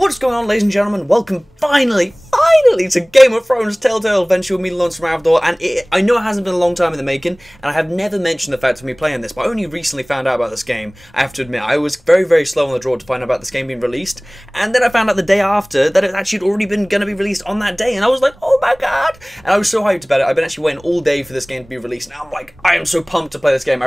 What's going on, ladies and gentlemen? Welcome finally, finally to Game of Thrones Telltale Adventure with me, Lonesome Ravidor. And it, I know it hasn't been a long time in the making, and I have never mentioned the fact of me playing this, but I only recently found out about this game. I have to admit, I was very, very slow on the draw to find out about this game being released, and then I found out the day after that it actually had already been going to be released on that day, and I was like, oh my god! And I was so hyped about it. I've been actually waiting all day for this game to be released, and I'm like, I am so pumped to play this game. I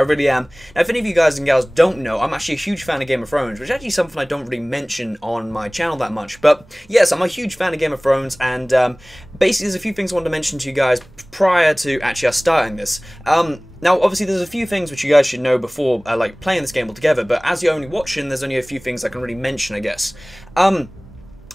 really am. Now, if any of you guys and gals don't know, I'm actually a huge fan of Game of Thrones, which is actually something I don't really mention on my channel that much. But yes, I'm a huge fan of Game of Thrones, and um, basically, there's a few things I wanted to mention to you guys prior to actually us starting this. Um, now, obviously, there's a few things which you guys should know before, uh, like playing this game altogether. But as you're only watching, there's only a few things I can really mention, I guess. Um,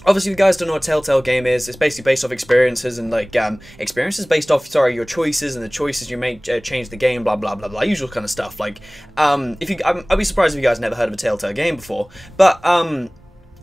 obviously, you guys don't know what Telltale game is, it's basically based off experiences and like um, experiences based off sorry your choices and the choices you make uh, change the game, blah blah blah blah, usual kind of stuff. Like, um, if you, I'm, I'd be surprised if you guys never heard of a Telltale game before. But um,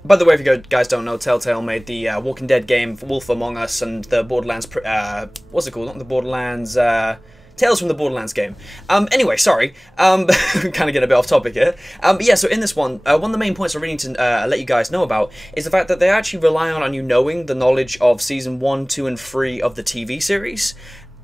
by the way, if you guys don't know, Telltale made the uh, Walking Dead game, Wolf Among Us, and the Borderlands. Uh, what's it called? Not the Borderlands. Uh, Tales from the Borderlands game. Um, anyway, sorry, um, kind of getting a bit off topic here. Um, yeah, so in this one, uh, one of the main points I really need to uh, let you guys know about is the fact that they actually rely on, on you knowing the knowledge of season 1, 2, and 3 of the TV series.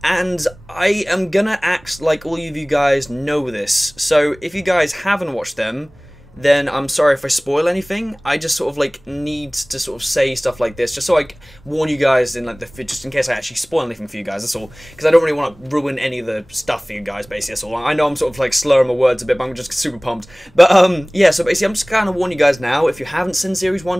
And I am gonna act like all of you guys know this. So if you guys haven't watched them, then I'm sorry if I spoil anything. I just sort of like need to sort of say stuff like this, just so I warn you guys in like the just in case I actually spoil anything for you guys. That's all, because I don't really want to ruin any of the stuff for you guys. Basically, that's all. I know I'm sort of like slurring my words a bit, but I'm just super pumped. But um, yeah. So basically, I'm just kind of warn you guys now. If you haven't seen series one,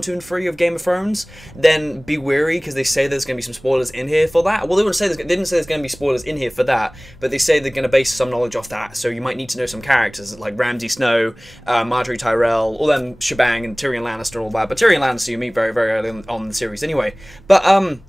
two, and three of Game of Thrones, then be wary because they say there's going to be some spoilers in here for that. Well, they wouldn't say they didn't say there's going to be spoilers in here for that, but they say they're going to base some knowledge off that. So you might need to know some characters like Ramsay Snow, uh, Margaery Tyrell, all them shebang, and Tyrion Lannister, all that. But Tyrion Lannister you meet very, very early on, on the series anyway. But um,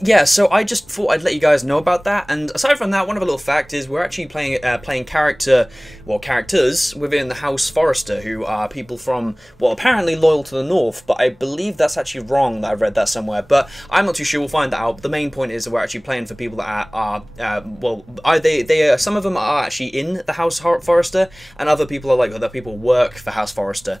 yeah, so I just thought I'd let you guys know about that. And aside from that, one of a little fact is we're actually playing uh, playing character, well, characters within the House Forrester, who are people from, well, apparently loyal to the North, but I believe that's actually wrong. That I've read that somewhere, but I'm not too sure. We'll find that out. But the main point is that we're actually playing for people that are, are uh, well, are they they are, some of them are actually in the House Forrester, and other people are like other people work for House Forrester.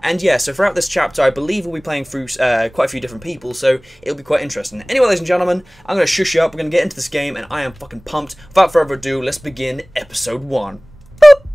And yeah, so throughout this chapter, I believe we'll be playing through uh, quite a few different people, so it'll be quite interesting. Anyway, ladies and gentlemen. I'm going to shush you up. We're going to get into this game, and I am fucking pumped. Without further ado, let's begin episode 1. Boop!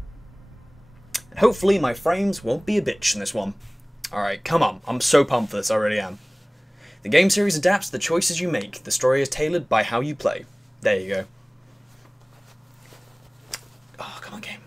Hopefully my frames won't be a bitch in this one. Alright, come on. I'm so pumped for this, I already am. The game series adapts the choices you make. The story is tailored by how you play. There you go. Oh, come on, game.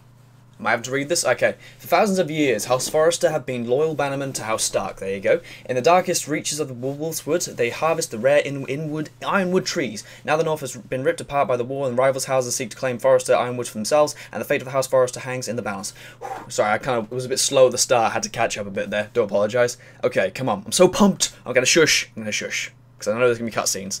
Am I having to read this? Okay. For thousands of years, House Forrester have been loyal bannermen to House Stark. There you go. In the darkest reaches of the Wolf's Wood, they harvest the rare in inwood, ironwood trees. Now the North has been ripped apart by the war, and rivals' houses seek to claim Forrester ironwood for themselves, and the fate of the House Forrester hangs in the balance. Whew, sorry, I kind of was a bit slow at the start. I had to catch up a bit there. Do apologise. Okay, come on. I'm so pumped. I'm gonna shush. I'm gonna shush because I know there's gonna be cutscenes.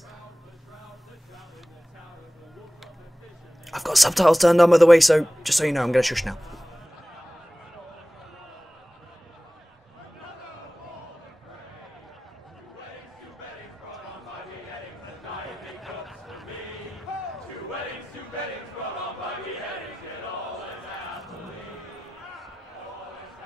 I've got subtitles turned on by the way, so just so you know, I'm gonna shush now.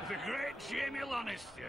The great Jaime Lannister,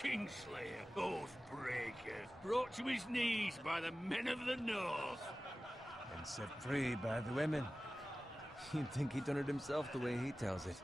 Kingslayer, Oathbreaker, brought to his knees by the men of the North. And set free by the women. You'd think he'd done it himself the way he tells it.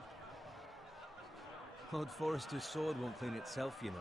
Lord Forrester's sword won't clean itself, you know.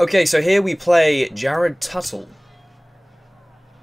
Okay, so here we play Gared Tuttle.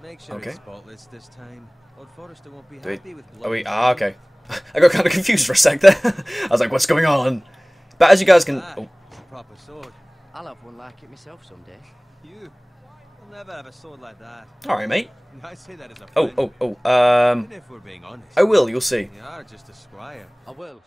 Make sure Okay. it's spotless this time. Lord Forrester won't be Do we- happy with Oh wait, blood. ah, okay. I got kind of confused for a sec there. I was like, what's going on? But as you guys can... Ah, Oh, proper sword. I'll have one like it myself someday. You will never have a sword like that. Alright, mate. I say that as a Oh, friend. oh, oh, um... If we're being honest. I will, you'll see. You are just a squire. I will.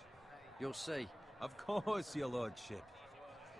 You'll see. Of course, your lordship.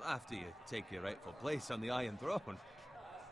After you take your rightful place on the Iron Throne.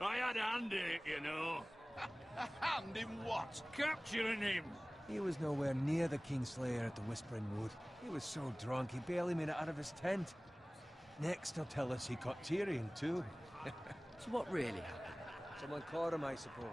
I had a hand in it, you know. A hand in what? Capturing him. He was nowhere near the Kingslayer at the Whispering Wood. He was so drunk he barely made it out of his tent. Next, he'll tell us he caught Tyrion too. So what really happened? Someone caught him, I suppose.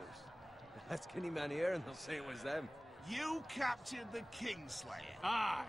Ask any man here and they'll say it was them. You captured the Kingslayer. Aye.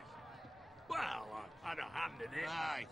Well, I had a hand in it. Aye.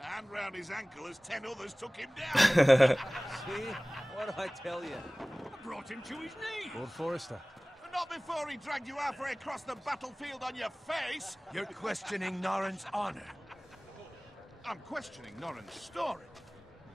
A hand round his ankle as ten others took him down. See? What did I tell you? I brought him to his knees. Lord Forrester. But not before he dragged you halfway across the battlefield on your face. You're questioning Norren's honor. I'm questioning Norren's story.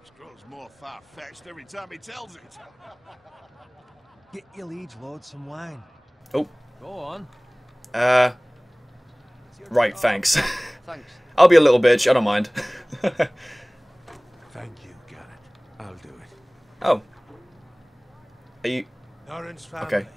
Which grows more far-fetched every time he tells it. Get your liege lord some wine. Oh, Go on. uh, right, thanks. Thanks. I'll be a little bitch, I don't mind. Thank you, Gared. I'll do it. oh. Are you... Norren's family. Okay.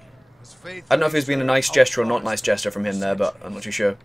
Was I don't know if it's been a nice gesture or not nice gesture from him there, but I'm not too sure.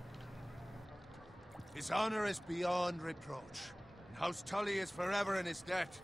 His honor is beyond reproach, and House Tully is forever in his debt.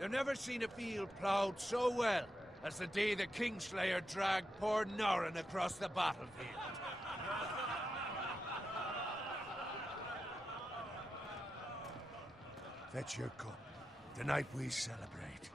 They've never seen a field ploughed so well as the day the Kingslayer dragged poor Norren across the battlefield. Fetch your cup. Tonight we celebrate.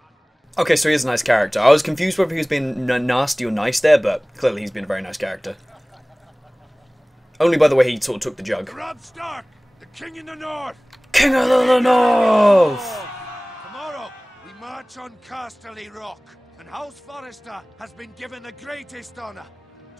Okay, so he is a nice character. I was confused whether he was being nasty or nice there, but clearly he's been a very nice character. Only by the way he sort of took the jug. Robb Stark, the king in the north. King of the North! Tomorrow, we march on Casterly Rock, and House Forrester has been given the greatest honor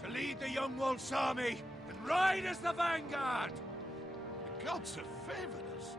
to lead the Young Wolf's army and ride as the vanguard. The gods have favored us.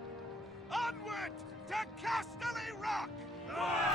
Onward to Casterly Rock!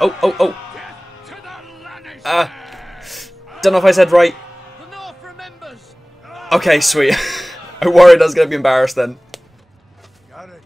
Oh, oh, oh. Ah. Don't know if I said right. Okay, sweet. I worried I was going to be embarrassed then. It.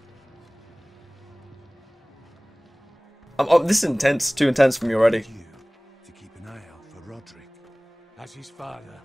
Um, oh, this is intense. Too intense for me already. To keep an eye out for Roderick. As his father,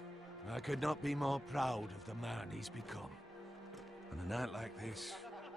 I could not be more proud of the man he's become. On a night like this,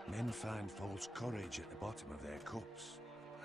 men find false courage at the bottom of their cups.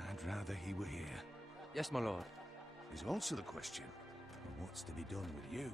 I'd rather he were here. Yes, my lord. There's also the question of what's to be done with you.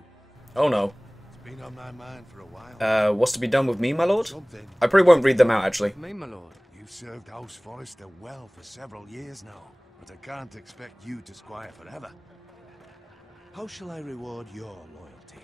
Oh no. It's been on my mind for a while. Uh, what's to be done with me, my lord? Something. I probably won't read them out, actually. Me, my lord. You've served House Forrester well for several years now, but I can't expect you to squire forever. How shall I reward your loyalty?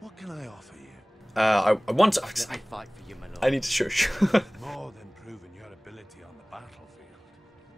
What can I offer you? Uh, I, I want to... Let I, me fight for you, my lord. I need to shush. More than proving your ability on the battlefield.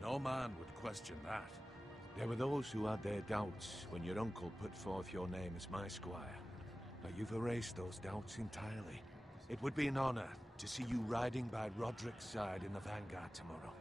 No man would question that. There were those who had their doubts when your uncle put forth your name as my squire. But you've erased those doubts entirely. It would be an honor to see you riding by Roderick's side in the vanguard tomorrow.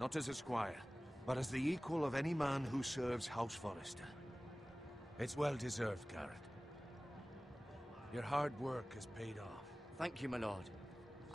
Not as a squire, but as the equal of any man who serves House Forrester. It's well deserved, Gared. Your hard work has paid off. Thank you, my lord.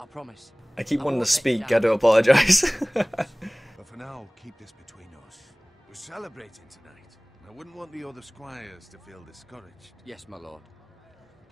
I promise. I keep I wanting to won't let you speak. I do apologise. But for now, keep this between us. We're celebrating tonight. I wouldn't want the other squires to feel discouraged. Yes, my lord.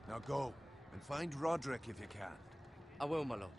Now go, and find Roderick if you can. I will, my lord.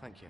Thank you.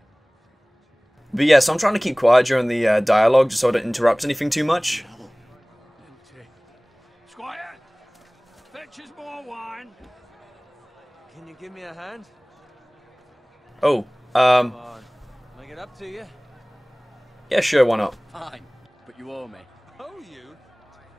but yeah, so I'm trying to keep quiet during the uh, dialogue just so I don't interrupt anything too much. Squire, fetch us more wine. Can you give me a hand? Oh, um, Come on. Make it up to you. yeah, sure, why not? Fine. But you owe me. Oh, you?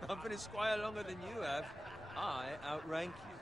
I've been a squire longer than you have. I outrank you.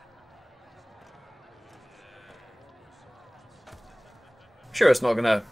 Sure, it's not gonna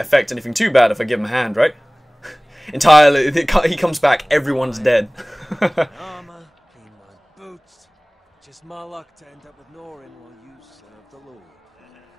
affect anything too bad if I give him a hand, right? Entirely, he comes back, everyone's dead. Armor, clean my boots. Just my luck to end up with Norren while you serve the Lord.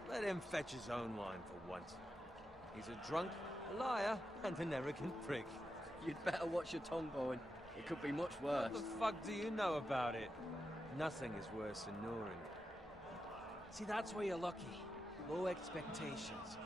Let him fetch his own wine for once. He's a drunk, a liar, and an arrogant prick. You'd better watch your tongue, Bowen. It could be much worse. What the fuck do you know about it? Nothing is worse than Norren. See, that's where you're lucky. Low expectations.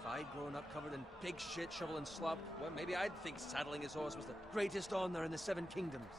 If I'd grown up covered in pig shit, shovel, and slop, well, maybe I'd think saddling his horse was the greatest honor in the Seven Kingdoms.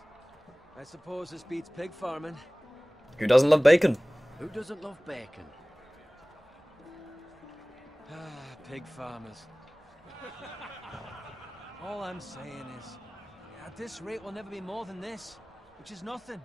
I suppose this beats pig farming. Who doesn't love bacon? Who doesn't love bacon? Ah, pig farmers. All I'm saying is, at this rate, we'll never be more than this, which is nothing.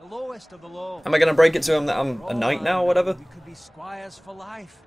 The lowest of the low. Am I gonna break it to him that I'm a knight now or whatever? We could be squires for life.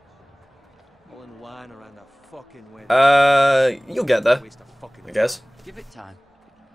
Pulling wine around a fucking wedding. Uh, you'll get there, Waste of fucking I guess. Give it time.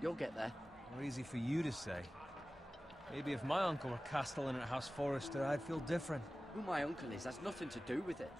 You'll get there. More easy for you to say. Maybe if my uncle were castellan at House Forrester, I'd feel different. Who my uncle is has nothing to do with it.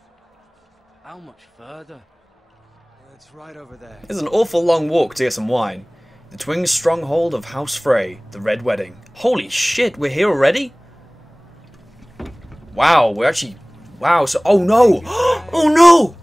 How much further? It's right over there. It's an awful long walk to get some wine. The Twins stronghold of House Frey, the Red Wedding. Holy shit, we're here already? Wow, we're actually... Wow, so... Oh no! Oh no!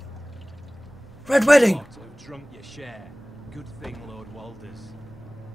Red Wedding! Lot drunk your share. Good thing, Lord Walder's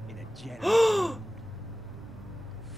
in a jet.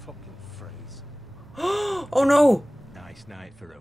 Fucking Freys. Oh no! Nice night for a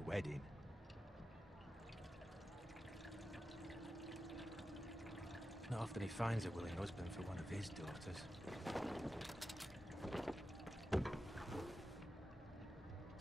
wedding. Often he finds a willing husband for one of his daughters.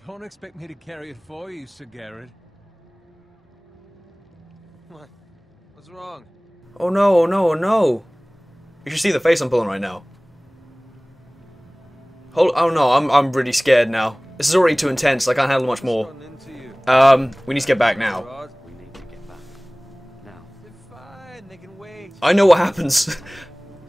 Don't expect me to carry it for you, Sir Gared. What? What's wrong? Oh no, oh no, oh no! You should see the face I'm pulling right now. Hold, oh no, I'm, I'm really scared now. This is already too intense, I can't handle much more. Gotten into you. Um, we need to get back now. I know what happens.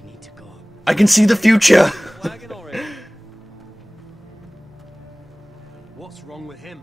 we need to go. I can see the future. What's wrong with him?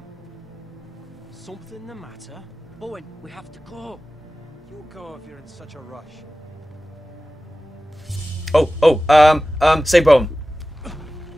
Something the matter? Bowen, we have to go. You go if you're in such a rush. Oh, oh, um, um, say bone.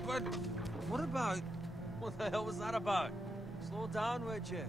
But what about? What the hell was that about? Slow down, would you?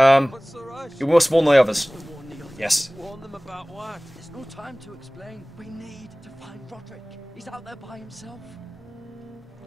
Um, What's the rush? you must warn the others. Warn the others. Yes. Warn them about what? There's no time to explain. We need to find Roderick. He's out there by himself.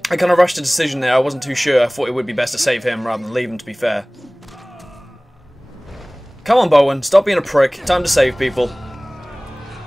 I kind of rushed a decision there. I wasn't too sure. I thought it would be best to save him rather than leave him, to be fair. Come on, Bowen. Stop being a prick. Time to save people.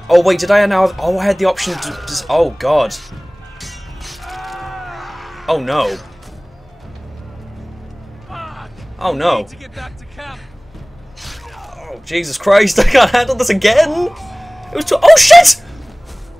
Oh, wait. Did I now. Oh, I had the option to... Just, oh, God. Oh, no. Oh, no. To get back to camp. Oh, Jesus Christ. I can't handle this again. It was too... Oh, shit!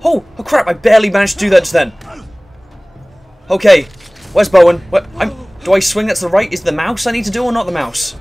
Oh, oh, crap. I barely managed to do that just then. Okay. Where's Bowen? Where, do I swing that to the right? Is the mouse I need to do or not the mouse?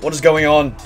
What is going on?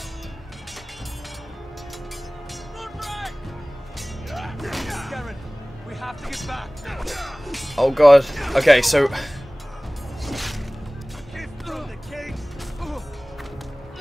Oh, God. Okay, so...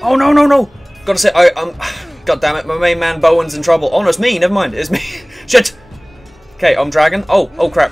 Oh, no, no, no! Gotta say, I, um... God damn it, my main man Bowen's in trouble. Oh, no, it's me. Never mind. It's me. Shit! Okay, I'm dragon. Oh, oh, crap.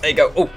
There you go. Oh.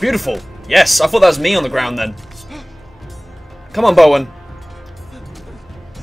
Beautiful. Yes, I thought that was me on the ground then. Come on, Bowen.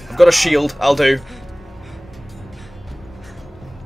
I've got a shield. I'll do.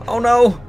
Oh, no.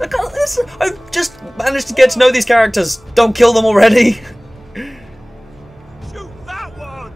I can't, this, I've just managed to get to know these characters. Don't kill them already. Shoot that one.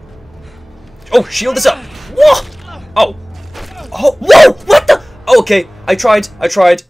Oh, shield is up. What? Oh. Oh, whoa! What the? Oh, okay. I tried. I tried.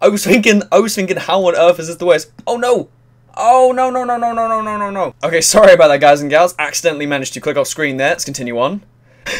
I was thinking. I was thinking. How on earth is this the worst? Oh no. Oh no no no no no no no no no. Okay, sorry about that, guys and gals. Accidentally managed to click off screen there. Let's continue on.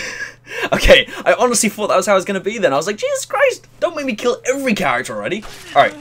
okay, I honestly thought that was how it was gonna be. Then I was like, Jesus Christ! Don't make me kill every character already. All right.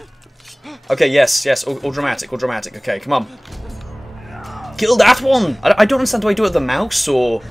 Okay. Yes. Yes. All, all dramatic. All dramatic. Okay. Come on. Kill that one. I, I don't understand. Do I do it with the mouse or?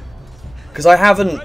Because I haven't.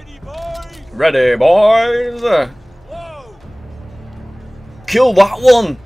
Ready, boys. Whoa. Kill that one.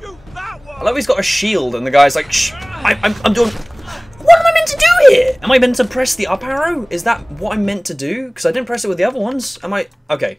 Shoot that one. I love he's got a shield and the guy's like, Shh, I, I'm, I'm doing... What am I meant to do here? Am I meant to press the up arrow? Is that what I'm meant to do? Because I didn't press it with the other ones. Am I... Okay.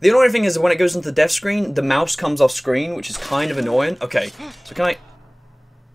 The annoying thing is when it goes into the death screen, the mouse comes off screen, which is kind of annoying. Okay, so can I...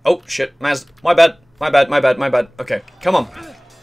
Oh, shit. Maz, my bad. My bad, my bad, my bad. Okay, come on.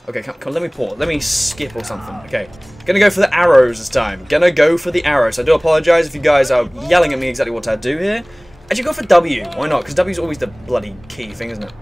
Okay, come, come, let me pause. Let me skip or something. Okay. Gonna go for the arrows this time. Gonna go for the arrows. I do apologize if you guys are yelling at me exactly what to do here. Actually, go for W. Why not? Because W is always the bloody key thing, isn't it?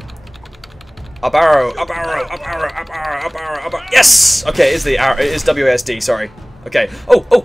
Up arrow, up arrow, up arrow, up arrow, up arrow, up arrow. Yes! Okay, it is the arrow. It is WSD, sorry. Okay. Oh, oh!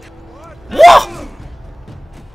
What?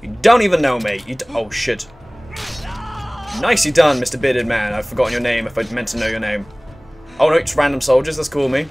You don't even know me. You d oh, shit. Nicely done, Mr. Bearded Man. I've forgotten your name if I meant to know your name. Oh no, it's random soldiers. That's cool, me.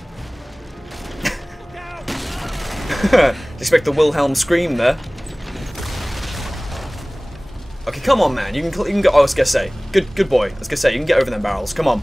Expect the Wilhelm scream there. Okay, come on, man. You can, you can go. Oh, I was gonna say, good, good boy. I was gonna say, you can get over them barrels. Come on.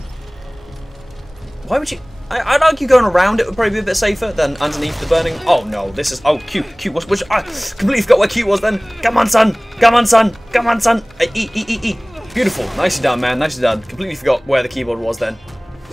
Why would you? I, I'd argue going around it would probably be a bit safer than underneath the burning. Oh no, this is. Oh, Q, Q. What's which? I completely forgot where Q was. Then, come on, son. Come on, son. Come on, son. E, E, E, E. Beautiful. Nicely done, man. Nicely done. Completely forgot where the keyboard was then.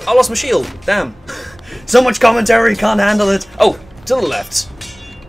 I lost my shield. Damn. so much commentary, can't handle it. Oh, to the left.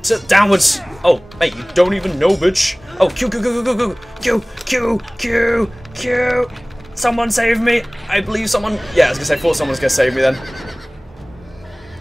To downwards. Oh, mate, you don't even know, bitch. Oh, Q, Q, Q, Q, Q, Q, Q, Q, Q. Someone save me. I believe someone... Yeah, I was gonna say, I thought someone was gonna save me then.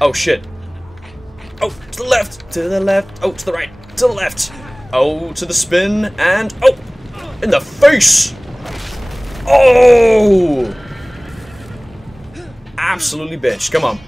Oh, shit. Oh, to the left, to the left, oh, to the right, to the left. Oh, to the spin, and... Oh, in the face. Oh! Absolutely bitch. Come on.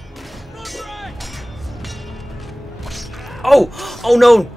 Oh! Oh no!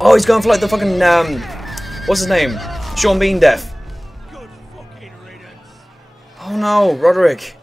Oh, he's going for like the fucking, um... What's his name? Sean Bean death. Oh no, Roderick.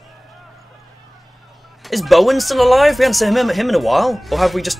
Is Bowen still alive? We haven't seen him, him in a while. Or have we just...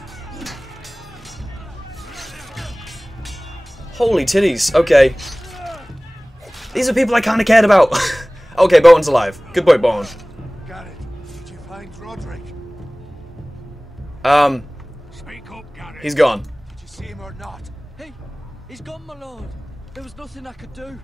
Holy titties. Okay. These are people I kind of cared about. okay, Bowen's alive. Good boy, Bowen. Um, up, he's gone. Did you see him or not? Hey, he's gone, my lord. There was nothing I could do.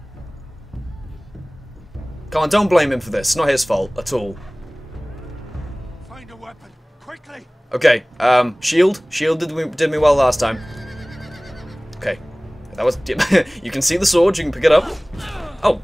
Come on, don't blame him for this. It's not his fault at all. Find a weapon, quickly! Okay, um, shield. Shield did me, did me well last time. Okay. That was... you can see the sword, you can pick it up. Oh.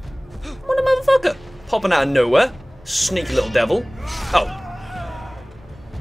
What a motherfucker. Popping out of nowhere. Sneaky little devil. Oh.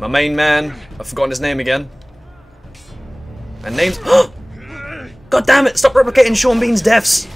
My main man. I've forgotten his name again. And name's... God damn it, stop replicating Sean Bean's deaths.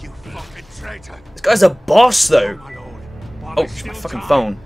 You fucking traitor! This guy's a boss, though. Oh, it's my fucking phone.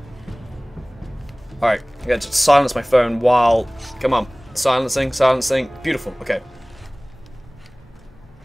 Alright, I gotta silence my phone while... Come on. Silencing, silencing. Beautiful, okay.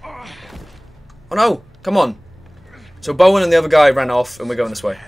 Oh no! Come on. So Bowen and the other guy ran off and we're going this way.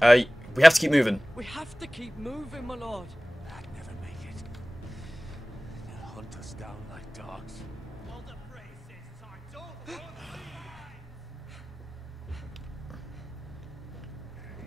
Uh, we have to keep moving. We have to keep moving, my lord. I'd never make it. They'll hunt us down like dogs. All the phrase says time.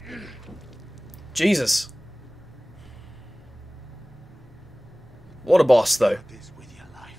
Don't. Jesus. What a boss, though. This with your life.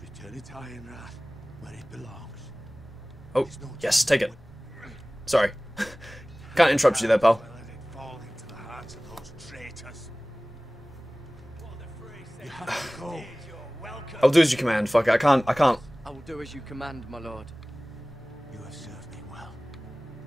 Return it to Ironrath, where it belongs. Oh, yes, take it. Sorry. Can't interrupt you there, pal. Well, let it fall into the hands of those traitors. All the phrase says You have to go. you're welcome. I'll do as you command. Fuck it. I can't. I can't. I will do as you command, my lord. You have served me well.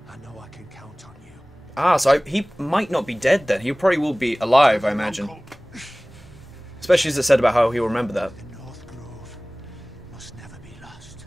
I know I can count on you. Ah, so I, he might not be dead then. He probably will be alive, I imagine. Especially as it said about how he'll remember that. The North Grove must never be lost.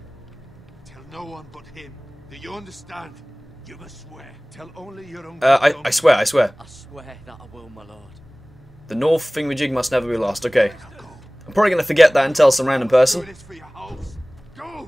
Tell no one but him. Do you understand? You must swear. Tell only your own. Uh, I, I swear, I swear. I swear that I will, my lord. The North thingamajig must never be lost. Okay. I'm probably going to forget that and tell some random person. this for your house. Go!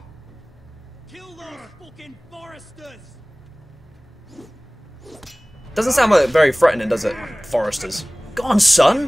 Kill those fucking Forresters. Doesn't sound like very threatening, does it? Forresters. Go on, son!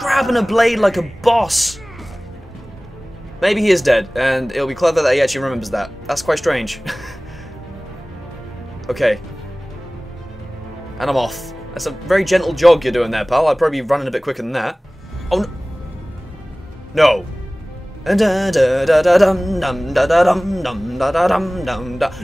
Grabbing a blade like a boss! Maybe he is dead, and it'll be clever that he actually remembers that. That's quite strange. okay. And I'm off. That's a very gentle jog you're doing there, pal. I'd probably be running a bit quicker than that. Oh, no. No.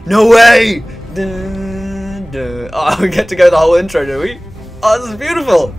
No way! Oh, we get to go the whole intro, do we? Oh, this is beautiful!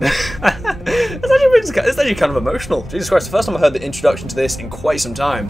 it's, actually, it's, actually kind of emotional. Jesus Christ, the first time I heard the introduction to this in quite some time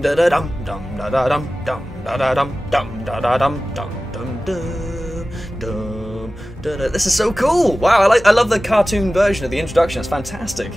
da da dum, dum, da da dum, dum, da da dum, dum, da da dum, dum, dum, dum, dum, da da. This is so cool! Wow, I like, I love the cartoon version of the introduction. It's fantastic.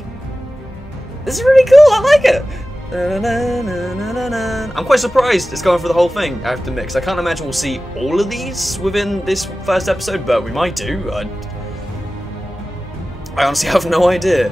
This is really cool. I like it. I'm quite surprised it's going for the whole thing. I have to mix. I can't imagine we'll see all of these within this first episode, but we might do. I, I honestly have no idea.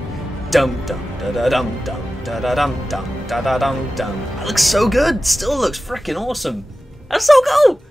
Dum dum da da dum dum da da dum dum da da dum dum. That looks so good. Still looks freaking awesome. That's so cool.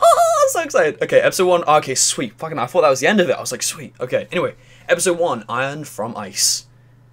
Oh, I'm so excited. Okay, episode one. Okay, sweet. Fucking, I thought that was the end of it. I was like, sweet. Okay. Anyway, episode one. Iron from Ice.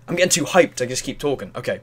I'm getting too hyped. I just keep talking. Okay.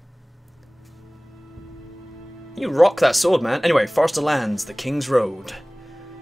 You rock that sword, man. Anyway, Forrester Lands, the King's Road.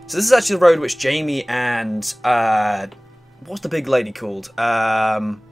So this is actually the road which Jaime and uh, what's the big lady called? Um,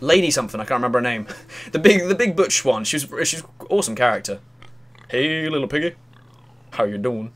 lady something. I can't remember her name. the big, the big butch one. She's she's awesome character. Hey, little piggy, how you doing?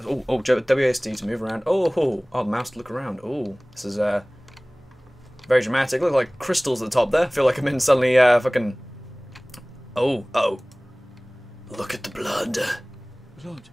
Oh, oh, WASD to move around. Oh, oh, oh, mouse to look around. Oh, this is uh very dramatic. Look like crystals at the top there. I feel like I'm in suddenly uh fucking. Oh, uh oh. Look at the blood. Blood.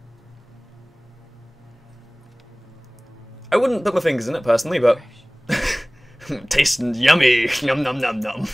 I wouldn't put my fingers in it personally, but tasting yummy. Num num num num.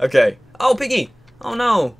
okay. Oh, piggy. Oh no.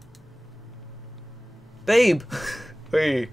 Babe. Hey.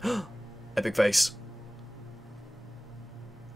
Epic face.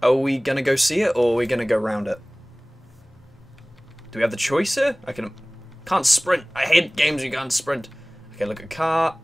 Are we gonna go see it, or are we gonna go round it? Do we have the choice here? I can... Can't sprint. I hate games you can't sprint. Okay, look at car.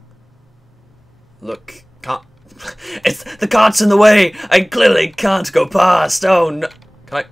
Look, can't... it's... The cart's in the way! I clearly can't go past! Oh, no... Can I...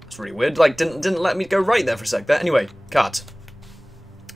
That's really weird. Like, didn't didn't let me go right there for a sec there. Anyway, cart.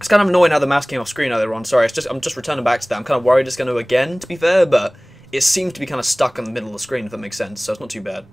It's kind of annoying how the mouse came off screen earlier on. Sorry, it's just I'm just returning back to that. I'm kind of worried it's going to again, to be fair, but it seems to be kind of stuck in the middle of the screen, if that makes sense, so it's not too bad.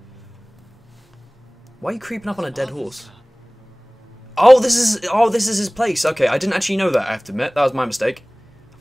Why are you creeping up on a dead horse? Oh, this is oh, this is his place. Okay, I didn't actually know that. I have to admit, that was my mistake.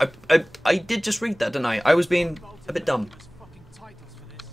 I I, I did just read that, didn't I? I was being a bit dumb. Fucking titles for this.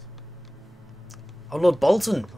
Oh, Lord Bolton. But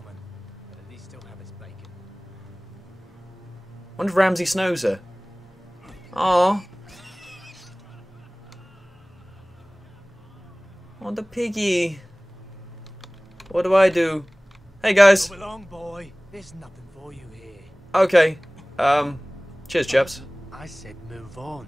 at least still have his bacon. Wonder if Ramsay Snow's here. Aw. Oh, the piggy. What do I do? Hey, guys. Along, boy. There's nothing for you here. Okay. Um, cheers, chaps. I said move on.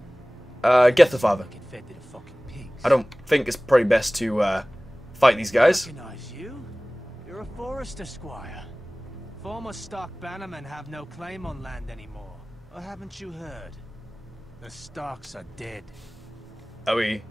Uh, get the father. Get fed to the fucking. I don't think it's probably best to, uh, fight these guys. recognize you. You're a Forrester Squire. Former Stark bannermen have no claim on land anymore. Or haven't you heard? The Starks are dead. Are we...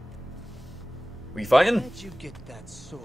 We fighting? Where'd you get that sword?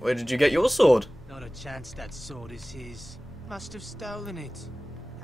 Where did you get your sword? Not a chance that sword is his. Must have stolen it.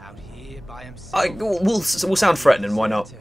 Out here by himself. I, we'll, we'll sound threatening, why not?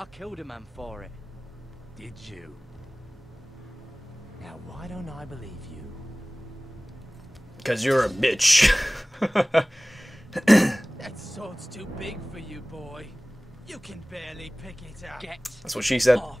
I, I killed a man for it. Did you? Now why don't I believe you? Because you're a bitch. That sword's too big for you, boy. You can barely pick it up. Get That's what she said. off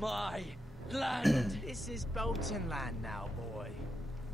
my land. This is Bolton land now, boy.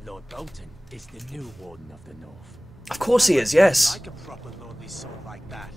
Lord Bolton is the new Warden of the North. Of course he is, yes. Like a proper lordly sword like that.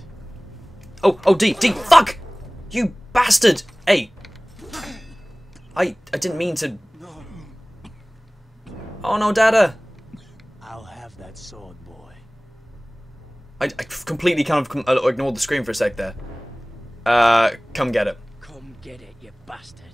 Oh, oh, deep, deep, fuck! You bastard! Hey! I, I didn't mean to... Oh no, Dada! I'll have that sword, boy. I, I completely kind of uh, ignored the screen for a sec there. Uh, come get it. Come get it, you bastard.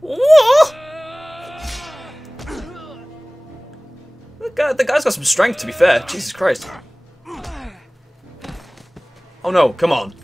What? The, guy, the guy's got some strength, to be fair. Jesus Christ. Oh no, come on.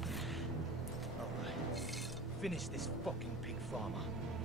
Finish this fucking pig farmer.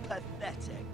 Pathetic.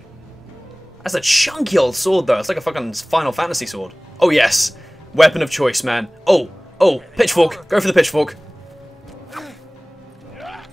That's a chunky old sword, though. It's like a fucking Final Fantasy sword. Oh, yes. Weapon of choice, man. Oh, oh, pitchfork. Go for the pitchfork.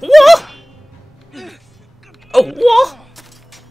What? Oh, what?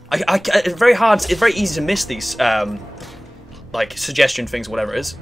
I, I, it's very hard, it's very easy to miss these, um, like, suggestion things, whatever it is.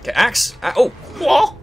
Okay, axe. Oh, what?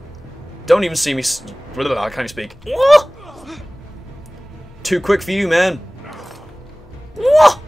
Don't even see me. I can't even speak. What? Too quick for you, man. What?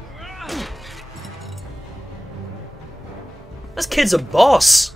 This kid's a boss.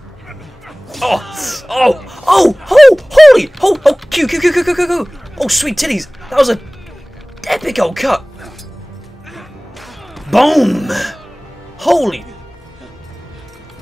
Oh, oh, oh, oh, holy, oh, oh, Q, Q, Q, Q, Q, Q, Q. Oh, sweet titties. That was a epic old cut. Boom. Holy.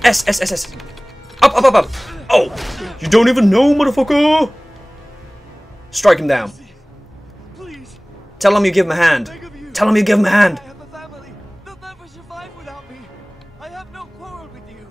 S, S, S, S. Up, up, up, up. Oh, you don't even know, motherfucker. Strike him down. Tell him you give him a hand. Tell him you give him a hand. I have a family. They'll never survive without me. I have no quarrel with you.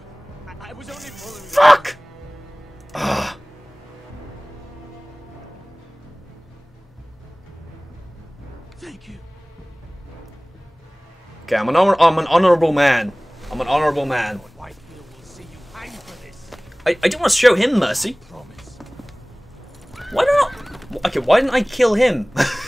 I, I was only following. Fuck! Ah. Thank you. Okay, I'm an honor I'm an honorable man. I'm an honorable man. Whitehill will see you hang for this. I, I do want to show him mercy. Why not? Okay, why didn't I kill him?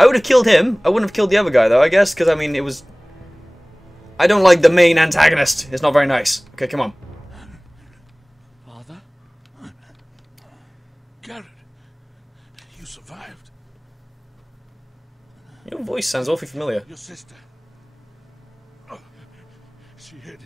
I would have killed him. I wouldn't have killed the other guy, though, I guess, because, I mean, it was... I don't like the main antagonist. It's not very nice. Okay, come on. Father? Gared, you survived. Your voice sounds awfully familiar. Your sister. Oh, she hid.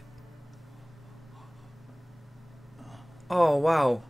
Oh, wow.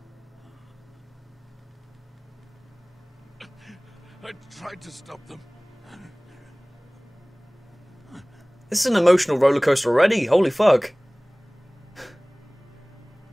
I tried to stop them. This is an emotional roller coaster already. Holy fuck.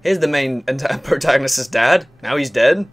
Here's the main protagonist's dad. Now he's dead.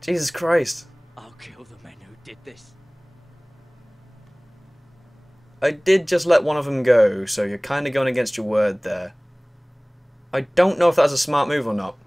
Jesus Christ. I'll kill the men who did this. I did just let one of them go, so you're kind of going against your word there. I don't know if that's a smart move or not.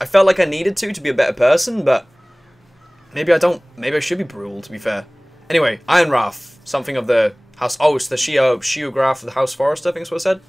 I felt like I needed to to be a better person, but maybe I don't. Maybe I should be brutal, to be fair. Anyway, Ironrath, something of the house. Oh, it's the Shio Shiograph of the House Forest. I think is what it said.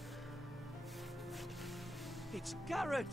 It's Gared!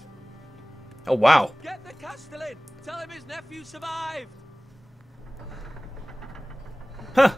Oh wow. Get the Castellan! Tell him his nephew survived! Huh.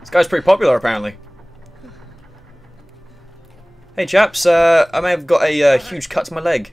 This guy's pretty popular, apparently. Hey, chaps. Uh, I may have got a uh, huge cut to my leg.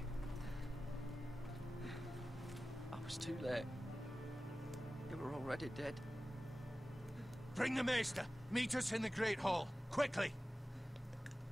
Bring the Maester. Meet us in the Great Hall. Quickly.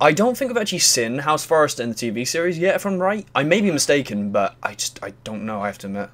I don't think I've actually seen House Forest in the TV series yet, if I'm right. I may be mistaken, but I just I don't know. I have to admit.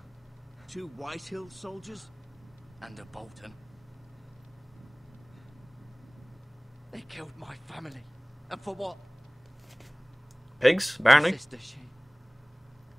Two White Hill soldiers? And a Bolton. They killed my family. And for what? Pigs, My apparently. sister, she...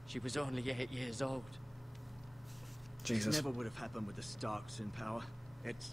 She was only eight years old. Jesus. Never would have happened with the Starks in power. It's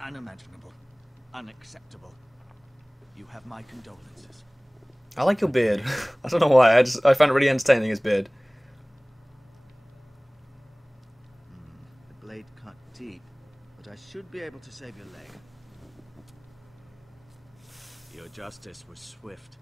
unimaginable. Unacceptable. You have my condolences. I like your beard. I don't know why. I just I find it really entertaining his beard. Hmm, the blade cut deep, but I should be able to save your leg. Your justice was swift.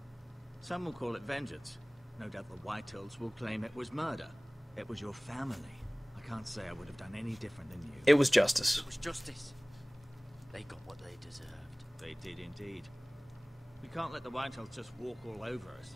Some will call it vengeance. No doubt the Whitehills will claim it was murder. It was your family. I can't say I would have done any different than you. It was justice. It was justice. They got what they deserved. They did indeed. We can't let the Whitehills just walk all over us.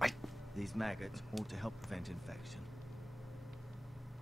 I- These maggots ought to help prevent infection.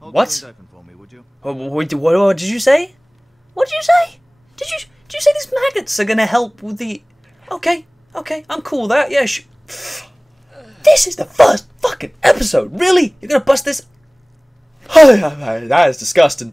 Hold What? the open for me, would you? Oh, wait, what, what did you say? What did you say? Did you did you say these maggots are gonna help with the? Okay, okay, I'm cool with that. Yeah. Sh- this is the first fucking episode. Really? You're gonna bust this? that is disgusting.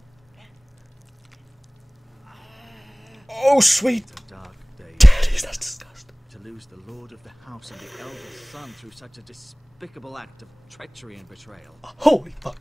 Oh sweet It's dark day daddies, that's disgusting. to lose the lord of the house and the eldest son through such a despicable act of treachery and betrayal. Holy fuck.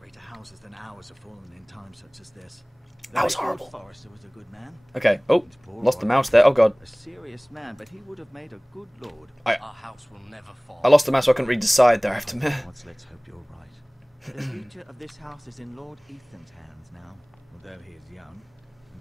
Greater houses than ours have fallen in times such as this. That was horrible. Forrester was a good man, Okay. Oh, lost the mouse there. Oh god. a serious man, but he would have made a good lord. Our house will never fall. I lost the mouse, so I couldn't read the side there. I have to admit. Let's hope you're right. The future of this house is in Lord Ethan's hands now, although he is young and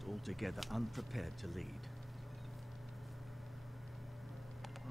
altogether unprepared to lead.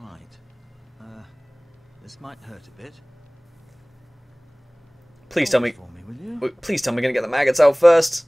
Right. Uh, this might hurt a bit. Please tell me. For me, will you? Wait, Please tell me we're gonna get the maggots out first.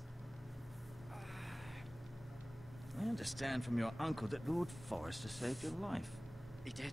I understand from your uncle that Lord Forrester saved your life. He did.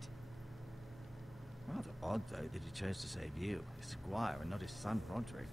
Rather odd, though, that he chose to save you, his squire, and not his son Roderick.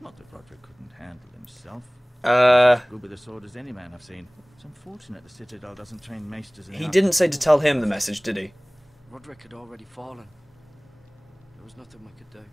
Not that Roderick couldn't handle himself. Uh, Good with a sword as any man I've seen. It's unfortunate the Citadel doesn't train maesters he didn't say to tell him the message, did he? Roderick had already fallen. There was nothing we could do.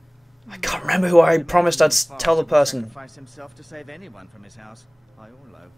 I can't remember who I promised I'd tell the would person. Sacrifice himself to save anyone from his house, high or low.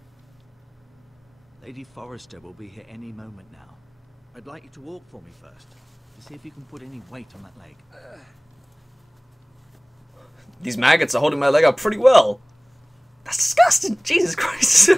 Lady Forrester will be here any moment now. I'd like you to walk for me first, to see if you can put any weight on that leg. These maggots are holding my leg up pretty well. That's disgusting. Jesus Christ.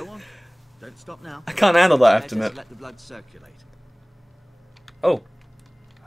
Don't stop now. I can't handle that, have to Let us admit. Let the blood circulate. Oh.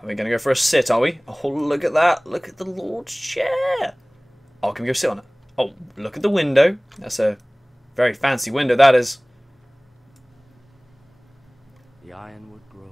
Are we gonna go for a sit, are we? Oh, look at that. Look at the Lord's chair. Oh, can we go sit on it? Oh, look at the window. That's a very fancy window, that is. The Ironwood Grove.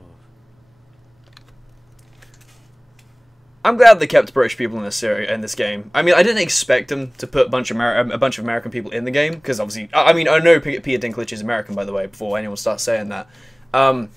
I'm glad they kept British people in this series in this game. I mean, I didn't expect them to put a bunch of a bunch of American people in the game because obviously, I mean, I know Peter Dinklage is American by the way. Before anyone starts saying that, um,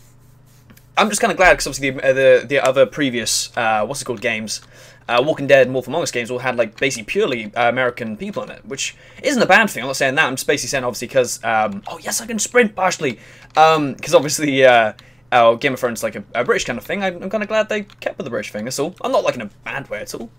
I'm just kind of glad because obviously the, uh, the the other previous uh, what's it called games, uh, Walking Dead and Wolf Among Us games all had like basically purely uh, American people in it, which isn't a bad thing. I'm not saying that. I'm just basically saying obviously because um, oh yes, I can sprint partially because obviously. Oh, Game of Thrones is like a, a British kind of thing. I'm, I'm kind of glad they kept with the British thing. That's all. I'm not like in a bad way at all.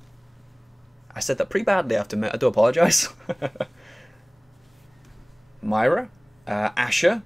I said that pretty badly, I have to admit. I do apologise. Myra, uh, Asher,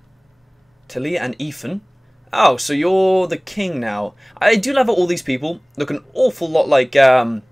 and Ethan. Oh, so you're the king now. I do love all these people. Look an awful lot like, um,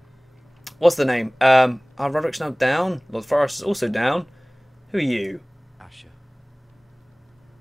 what's the name? Um, oh, Rodrik's now down. Lord Forrest is also down. Who are you? Asher.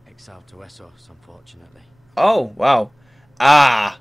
Exiled to Essos, unfortunately. Oh, wow. Ah.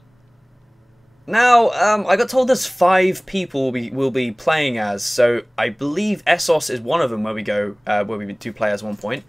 Now, um, I got told there's five people be, will be playing as, so I believe Essos is one of them where we go, uh, where we do play as one point.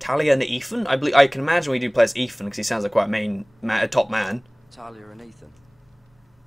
Talia and Ethan, I believe, I can imagine we do play as Ethan because he sounds like quite a main, ma a top man. Talia and Ethan.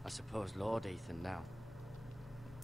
I suppose Lord Ethan now.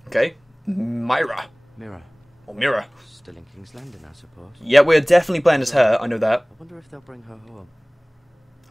Okay. Myra. Mira. Or Mira. Still in King's Landing, I suppose. Yeah, we're definitely playing as her, I know that. I wonder if they'll bring her home.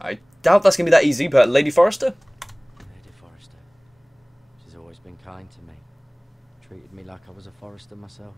I doubt that's going to be that easy, but Lady Forrester? Lady Forrester. She's always been kind to me. Treated me like I was a Forrester myself.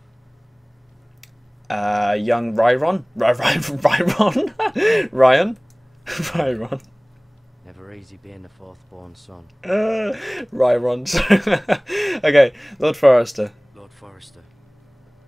Uh, young Ryron? Ry Ry Ryron? Ryan? Ryron. Never easy being the fourth born son. Uh, Ryron. okay, Lord Forrester. Lord Forrester.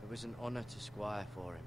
It was an honour to squire for him.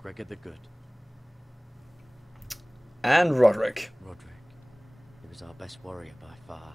Gregor the Good. And Rodrik. Rodrik. He was our best warrior by far.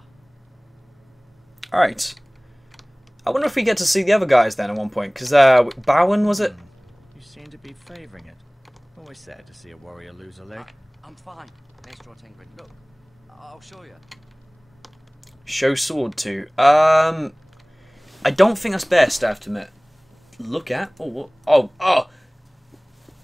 Alright. I wonder if we get to see the other guys then at one point, because uh, Bowen, was it? You seem to be favouring it. Always sad to see a warrior lose a leg. I'm fine, Maester Ortengryn. Look, I'll show you. Show sword to. Um, I don't think that's best, I have to admit. Look at. Oh, what? oh, oh.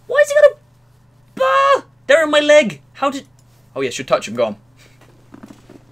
Why has he got a bar? They're in my leg. How did? Oh yeah, should touch them, Go on.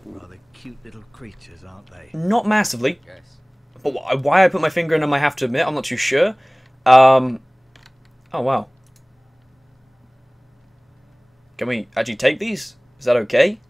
Rather cute little creatures, aren't they? Not massively, Yes. but why I put my finger in them, I have to admit, I'm not too sure. Um. Oh wow. Can we actually take these? Is that okay?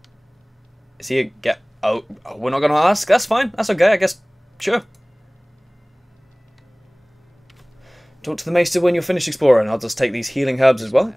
Is he a get? Oh, oh, we're not gonna ask. That's fine. That's okay. I guess. Sure. Talk to the maester when you're finished exploring. I'll just take these healing herbs as well.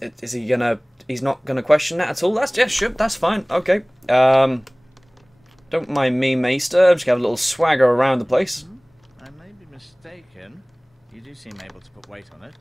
Is he gonna? He's not gonna question that at all. That's yeah, sure. That's fine. Okay. Um. Don't mind me, maester. I'm just gonna have a little swagger around the place. I may be mistaken. You do seem able to put weight on it.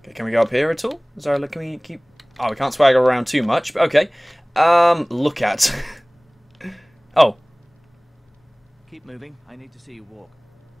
Okay, can we go up here at all? Is there? Can we keep? Oh, we can't swagger around too much. But okay. Um. Look at. oh. Keep moving. I need to see you walk.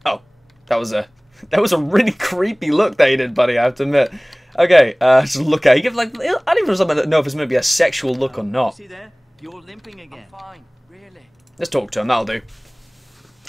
Oh. That was a. That was a really creepy look that he did, buddy. I have to admit. Okay. Uh. Just look at. You give like. I don't even know if it's going to be a sexual look or not. See there? You're limping again. I'm fine, really. Let's talk to him. That'll do.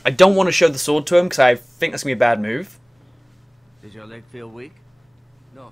I don't want to show the sword to him because I think that's gonna be a bad move. Does your leg feel weak? No.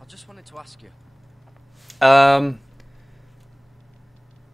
I just wanted to ask you. Um.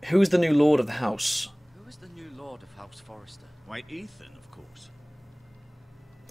Who's the new lord of the house? Who is the new Lord of House Forrester? Why, Ethan, of course.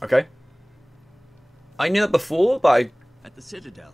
Okay. I knew that before, but I At the Citadel,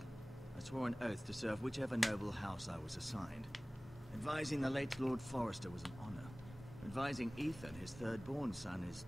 I swore an oath to serve whichever noble house I was assigned. Advising the late Lord Forrester was an honor. Advising Ethan, his third-born son, is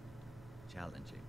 challenging.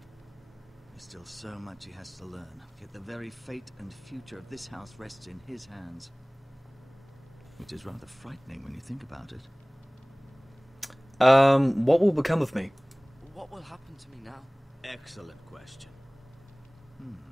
There's still so much he has to learn, yet the very fate and future of this house rests in his hands. Which is rather frightening when you think about it. Um, what will become of me? What will happen to me now? Excellent question. Hmm.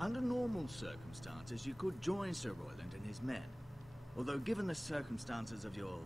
Under normal circumstances, you could join Sir Royland and his men. Although, given the circumstances of your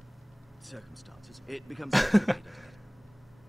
circumstances, it becomes complicated.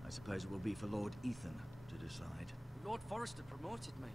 I suppose it will be for Lord Ethan to decide. Lord Forrester promoted me.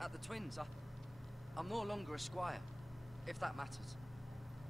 At the Twins, I... I'm no longer a squire. If that matters.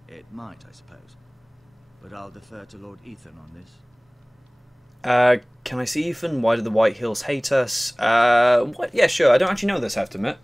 It might, I suppose. But I'll defer to Lord Ethan on this. Uh, can I see Ethan? Why do the Whitehills hate us? Uh, what? Yeah, sure. I don't actually know this, I have to admit.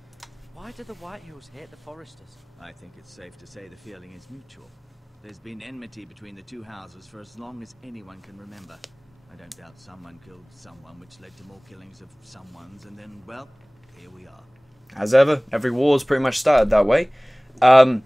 Why do the Whitehills hate the Forresters? I think it's safe to say the feeling is mutual. There's been enmity between the two houses for as long as anyone can remember. I don't doubt someone killed someone, which led to more killings of someone's, and then, well, here we are. As ever, every war's pretty much started that way. Um,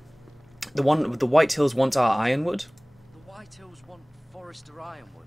The one the Whitehills want our Ironwood? The Whitehills want Forrester Ironwood.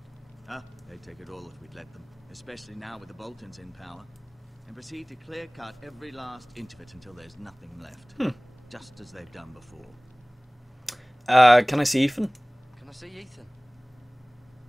Ah, they'd take it all if we'd let them, especially now with the Boltons in power. And proceed to clear cut every last inch of it until there's nothing left. Hmm. Just as they've done before. Uh, can I see Ethan? Can I see Ethan?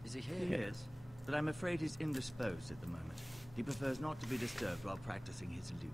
Is he He here? is, but I'm afraid he's indisposed at the moment. He prefers not to be disturbed while practicing his lute.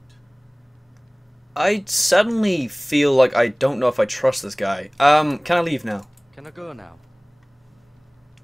I suddenly feel like I don't know if I trust this guy. Um, can I leave now? Can I go now?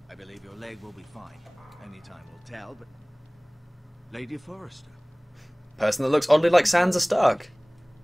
I believe your leg will be fine. Any time will tell, but... Lady Forrester. Person that looks oddly like Sansa Stark.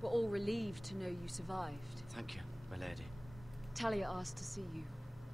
We're all relieved to know you survived. Thank you, my lady. Talia asked to see you.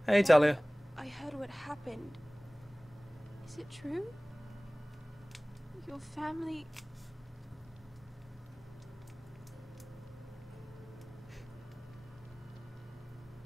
Hey, Talia. I heard what happened. Is it true? Your family.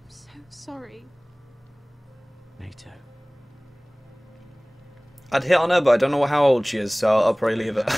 I'm so sorry. Me too. I'd hit on her, but I don't know how old she is, so I'll, I'll probably leave it.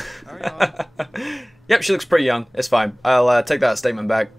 Yep, she looks pretty young. It's fine. I'll uh, take that statement back.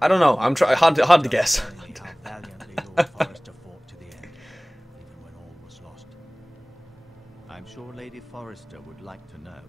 I don't know. I'm trying hard to, hard to guess. Telling me how valiantly Lord Forrester fought to the end, even when all was lost. I'm sure Lady Forrester would like to know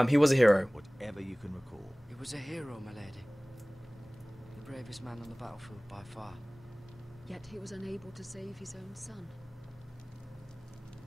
Um, he was a hero. whatever you can recall. He was a hero, my lady. The bravest man on the battlefield by far. Yet he was unable to save his own son.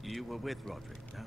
You were with Rodrik, no?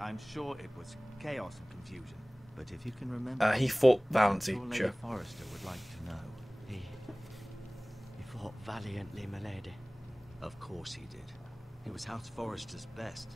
I'm sure it was chaos and confusion, but if you can remember... Uh, he fought I'm sure Lady sure. Forrester would like to know. He... He fought valiantly, my lady. Of course he did. He was House Forrester's best.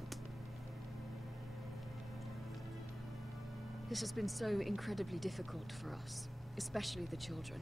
This has been so incredibly difficult for us, especially the children.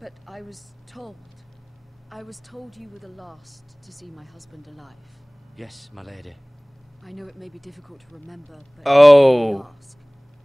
But I was told. I was told you were the last to see my husband alive. Yes, my lady. I know it may be difficult to remember, but Oh. let ask,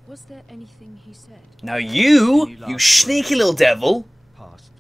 was there anything he said? Now you, you sneaky little devil, Past.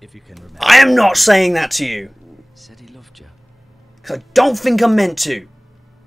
If you can remember. I am not saying that to you. Said he loved you. Because I don't think I'm meant to.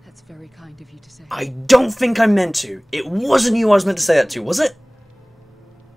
That's very kind of you to say. I don't think I'm meant to. It wasn't you I was meant to say that to, was it?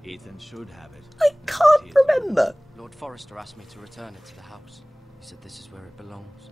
Ethan should have it. I can't remember. Lord Forrester asked me to return it to the house. He said this is where it belongs.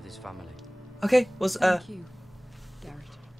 With his family. Okay, was uh Thank you, Gared.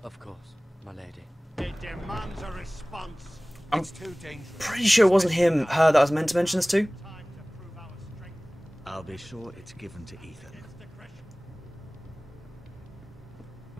Of course, my lady. It demands a response. I'm It's too dangerous. pretty sure it wasn't him, her that I was meant to mention this to. Time to prove our strength. I'll be sure it's given to Ethan. It's.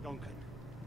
Duncan,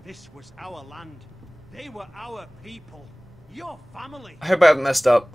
this was our land. They were our people. Your family. I hope I haven't messed up.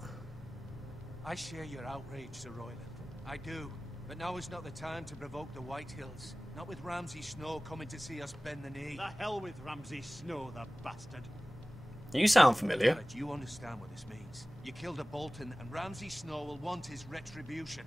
I share your outrage, Sir Royland. I do. But now is not the time to provoke the Whitehills. Not with Ramsay Snow coming to see us bend the knee. The hell with Ramsay Snow, the bastard. You sound familiar. Gared, you understand what this means. You killed a Bolton, and Ramsay Snow will want his retribution.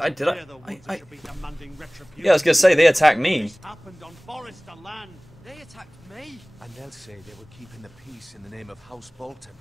I did I, the I, ones I that be demanding retribution. Yeah, I was gonna say they attacked me. This happened on Forrester land. They attacked me! And they'll say they were keeping the peace in the name of House Bolton.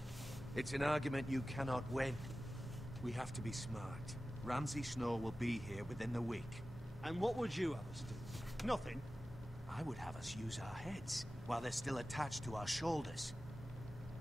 It's an argument you cannot win. We have to be smart. Ramsay Snow will be here within the week. And what would you have us do? Nothing. I would have us use our heads while they're still attached to our shoulders.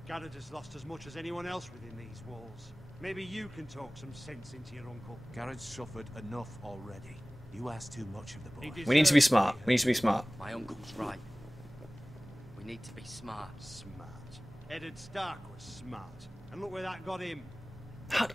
Gared has lost as much as anyone else within these walls. Maybe you can talk some sense into your uncle. Gared's suffered enough already. You ask too much of the boy. We need to be smart. We need to be smart. My uncle's right. We need to be smart. Smart. Eddard Stark was smart. And look where that got him.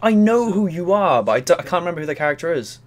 I know who you are, but I, I can't remember who the character is.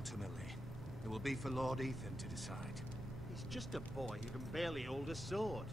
Ultimately, it will be for Lord Ethan to decide. He's just a boy who can barely hold a sword.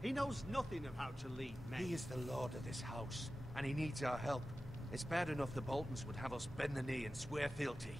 He knows nothing of how to lead men. He is the lord of this house, and he needs our help. It's bad enough the Boltons would have us bend the knee and swear fealty.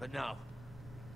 But now,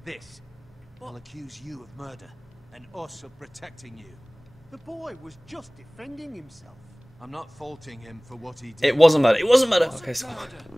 this—I'll accuse you of murder, and us of protecting you. The boy was just defending himself. I'm not faulting him for what he did. It wasn't murder. It wasn't murder. Okay, so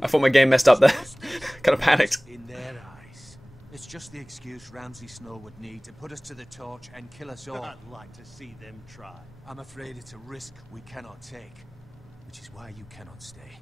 I thought my game messed up there. kind of panicked. In their eyes. It's just the excuse Ramsay Snow would need to put us to the torch and kill us all. I'd like to see them try. I'm afraid it's a risk we cannot take. Which is why you cannot stay.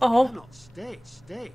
Oh, Not stay, stay.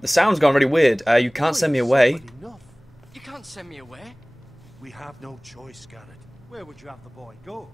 the sound's gone really weird. Uh, you can't send me away. You can't send me away. We have no choice, Gared. Where would you have the boy go?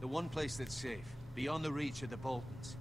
The one place that's safe, beyond the reach of the Boltons.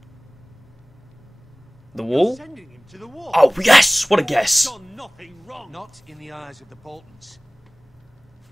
The wall? To the wall. Oh, yes! What a guess! Nothing wrong. Not in the eyes of the Boltons.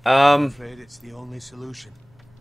Um, I'm afraid it's the only solution.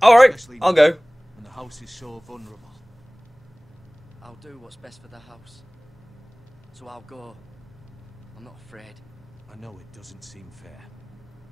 alright, Especially I'll go. When the house is so vulnerable. I'll do what's best for the house. So I'll go. I'm not afraid. I know it doesn't seem fair,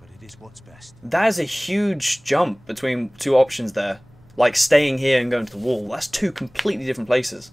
but it is what's best. That is a huge jump between two options there. Like staying here and going to the wall. That's two completely different places.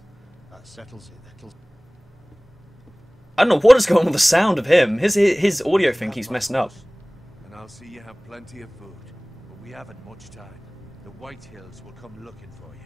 That settles it. I don't know what is going on with the sound of him. His his audio thing keeps messing up. And I'll see you have plenty of food. But we haven't much time. The Whitehills will come looking for you.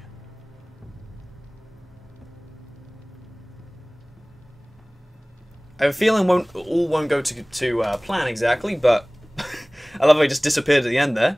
I have a feeling won't all won't go to to uh, plan exactly, but I love how he just disappeared at the end there.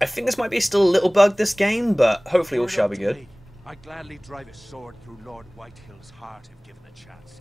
I think this might be still a little bug this game, but hopefully all shall be good. I'd gladly drive a sword through Lord Whitehill's heart if given a chance.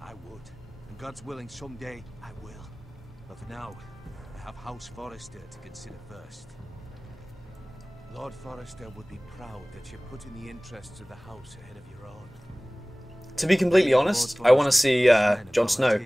I would. And God's willing, someday I will. But for now, I have House Forrester to consider first. Lord Forrester would be proud that you're putting the interests of the house ahead of your own. To be completely honest, I want to see uh, Jon Snow.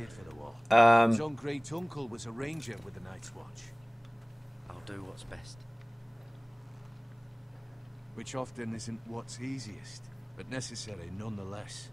Um, His own great uncle was a ranger with the Night's Watch, I'll do what's best. which often isn't what's easiest, but necessary nonetheless.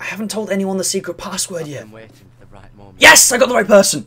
I haven't told anyone the secret password I've yet. waiting for the right moment. Yes, I got the right person.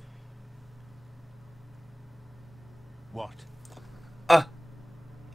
What?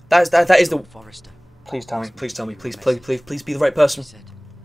That is that that is the. Forrester. Please tell me. Please tell me. Please, please, please, please be the right person. Said,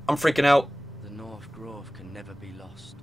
I'm freaking out. the North Grove can never be lost.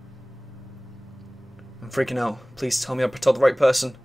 I'm freaking out. Please tell me I told the right person.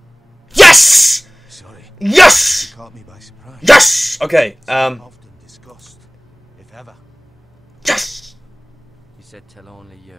Yes! Sorry, Yes! you caught me by surprise. Yes! Okay. Um. Often discussed, if ever. Yes! He said, tell only you.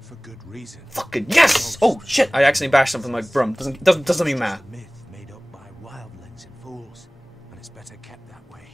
For good reason. Fucking yes! Oh shit! I accidentally bashed something like brum. Doesn't doesn't doesn't even matter. Myth made up by wildlings and fools, and it's better kept that way.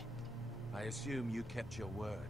I assume you kept your word.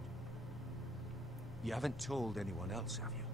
You haven't told anyone else, have you?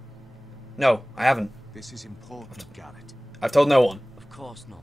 No, I haven't. This is important, Gared. I've told no one. Of course not.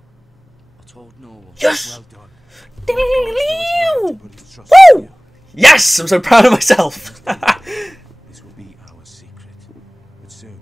I told no one. Yes! Well done. Put his trust in Woo! You. Yes! I'm so proud of myself. This will be our secret. But soon,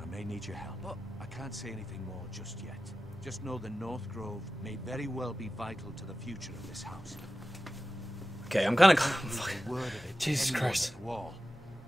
I may need your help. But- I can't say anything more just yet. Just know the North Grove may very well be vital to the future of this house. okay, I'm kind of. Leave a word to Jesus anyone Christ. at the wall.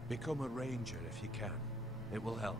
Become a ranger if you can. It will help.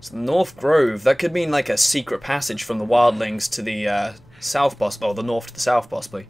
So North Grove. That could mean like a secret passage from the Wildlings to the uh, south, possibly, or the north to the south, possibly.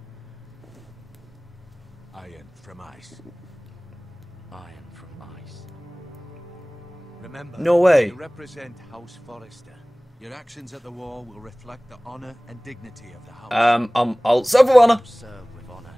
Remember, No way. You represent House Forrester. Your actions at the war will reflect the honor and dignity of the house. Um, um, I'll serve with honor. Serve with honor.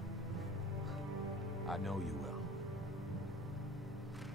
I know you will.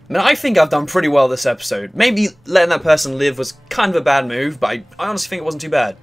I mean, I think I've done pretty well this episode. Maybe letting that person live was kind of a bad move, but I, I honestly think it wasn't too bad.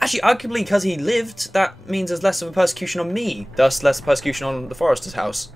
Actually, arguably, because he lived, that means there's less of a persecution on me, thus less persecution on the Forrester's house.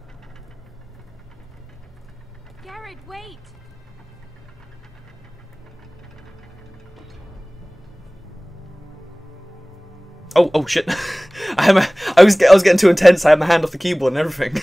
Oh, oh shit! I had my, I was, I was getting too intense. I had my hand off the keyboard and everything.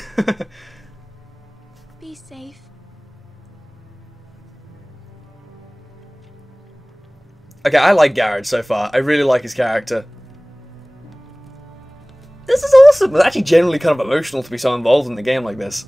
Be safe. okay, I like Gared so far. I really like his character. This is awesome. It's actually generally kind of emotional to be so involved in the game like this.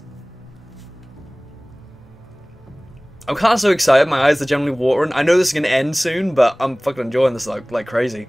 I'm kind of so excited. My eyes are generally watering. I know this is gonna end soon, but I'm fucking enjoying this like like crazy.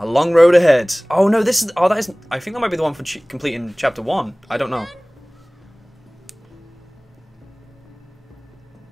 A long road ahead. Oh no, this is. Oh, that is. I think that might be the one for ch completing chapter one. I don't know.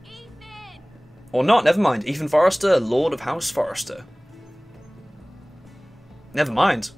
Ethan! Or not. Never mind. Ethan Forrester, Lord of House Forrester. Never mind.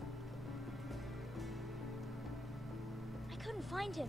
I couldn't find him.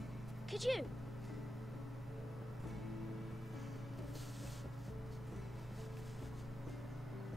Could you?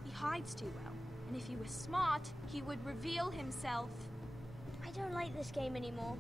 He hides too well. And if he was smart, he would reveal himself. I don't like this game anymore.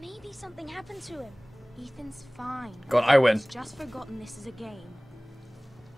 Maybe something happened to him. Ethan's fine. God, I win. He's just forgotten this is a game.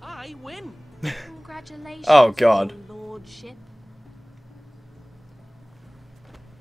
I win. Congratulations. Oh, God. Lordship.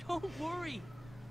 Don't worry.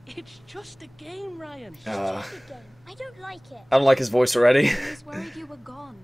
It's just a game, Ryan. Uh, Good game. I don't like it. I don't like his voice already. I was worried you were gone.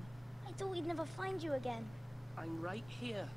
I thought we'd never find you again. I'm right here.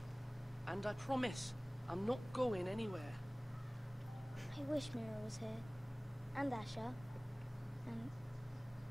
And I promise, I'm not going anywhere. I wish Mira was here. And Asher. And...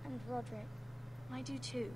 and Rodrik. I do too.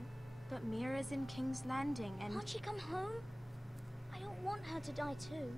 But Mira's in King's Landing and Can't she come home? I don't want her to die too.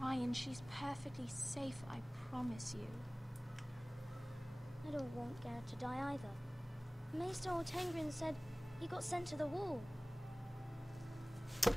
Ryon, she's perfectly safe, I promise you. I don't want Gared to die either. Maester Ortengryn said he got sent to the wall.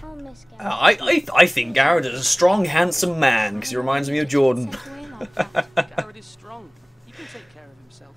I'll miss Gared. Uh, I, I I think Gared is a strong, handsome man because he reminds me of Jordan. Sent away like that. Gared is strong. He can take care of himself.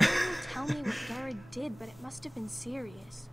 No one will tell me what Gared did, but it must have been serious.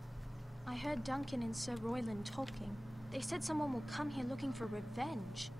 I heard Duncan and Sir Royland talking. They said someone will come here looking for revenge.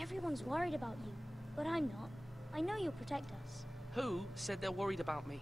Everyone's worried about you, but I'm not. I know you'll protect us. Who said they're worried about me?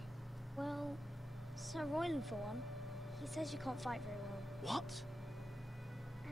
Well, Sir Royland for one. He says you can't fight very well. What?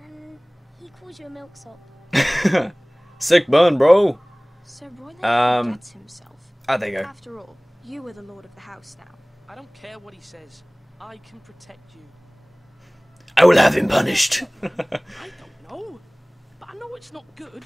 And he calls you a milksop. Sick burn, bro. Sir Royland Um, himself. Ah, there you go. After all, you are the lord of the house now. I don't care what he says. I can protect you. I will have him punished. I don't know. But I know it's not good.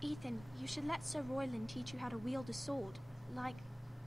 Ethan, you should let Sir Royland teach you how to wield a sword, like,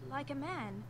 like a man.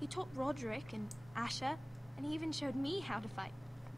He taught Rodrik and Asher, and he even showed me how to fight.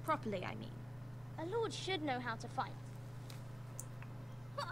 Properly, I mean. A lord should know how to fight.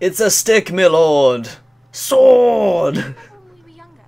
it's a stick, my lord. Sword. When we were younger,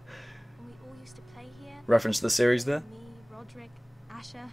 when we all used to play here? Reference to the series there. Me, Rodrik, Asher.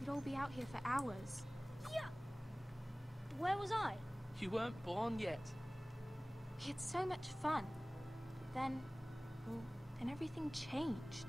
We'd all be out here for hours. Yeah. Where was I? You weren't born yet. We had so much fun. But then, well, then everything changed.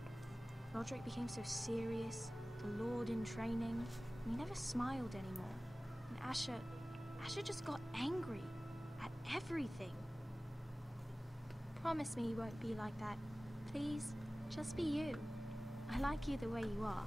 Rodrik became so serious, the Lord in training, and he never smiled anymore. And Asher, Asher just got angry at everything. Promise me you won't be like that. Please, just be you. I like you the way you are.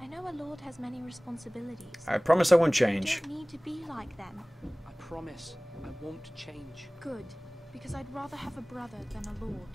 I know a lord has many responsibilities. I promise I won't You change. don't need to be like them. I promise I won't change. Good, because I'd rather have a brother than a lord.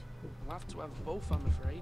I'll have to have both, I'm afraid.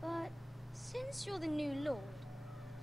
But since you're the new lord,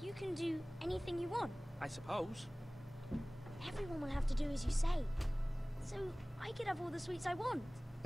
you can do anything you want. I suppose. Everyone will have to do as you say. So I could have all the sweets I want.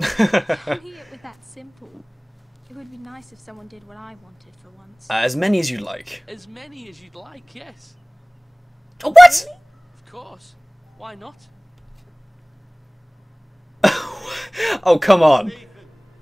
Only it was that simple. It would be nice if someone did what I wanted for once. Uh, as many as you'd like. As many as you'd like, yes. Oh, what? Of course. Why not? Oh, come on. Ethan,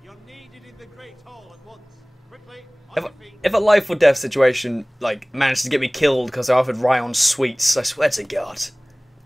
you're needed in the Great Hall at once. Quickly, on If, if a life or death situation like managed to get me killed because I offered Ryan sweets, I swear to God.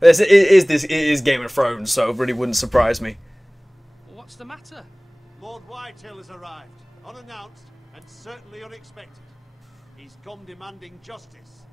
This it is this it is Game of Thrones, so it really wouldn't surprise me. What's the matter? Lord Whitehill has arrived, unannounced and certainly unexpected. He's come demanding justice.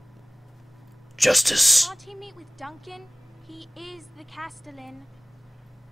Justice. Can't he meet with Duncan? He is the Castellan.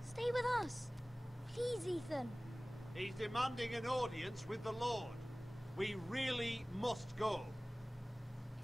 Stay with us. Please, Ethan. He's demanding an audience with the Lord. We really must go.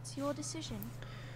It's your decision.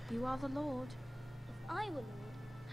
You are the Lord. If I were lord,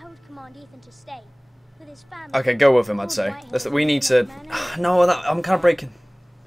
I would command Ethan to stay with his family. Okay, go with him. I'd say. Whitehill That's, we need to. Ah, no, that, I'm kind of breaking.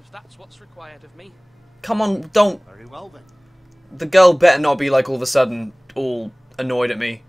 If that's what's required of me. Come on, don't. Very well then. The girl better not be like all of a sudden all annoyed at me.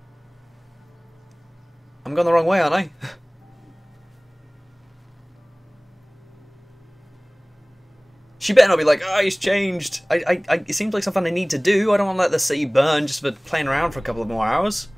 I'm going the wrong way, aren't I? She better not be like, oh, he's changed. I, I, I, it seems like something I need to do. I don't want to let the city burn just for playing around for a couple of more hours.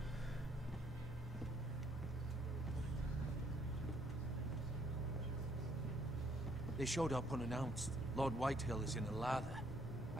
They showed up unannounced. Lord Whitehill is in a lather.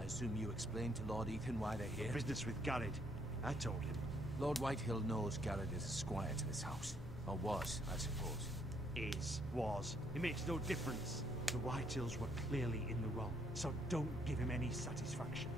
I assume you explained to Lord Ethan why they're here? Business with Gared. I told him. Lord Whitehill knows Gared is a squire to this house. Or was, I suppose. Is, was. It makes no difference. The Whitehills were clearly in the wrong, so don't give him any satisfaction.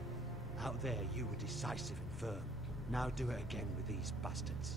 Out there, you were decisive and firm. Now do it again with these bastards.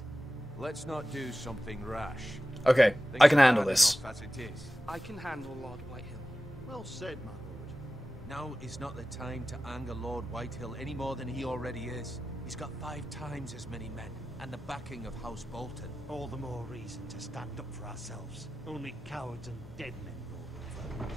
Let's not do something rash. Okay, Things I can handle this. As it is. I can handle Lord Whitehill. Well said, my lord. Now is not the time to anger Lord Whitehill any more than he already is. He's got five times as many men, and the backing of House Bolton. All the more reason to stand up for ourselves. Only cowards and dead men will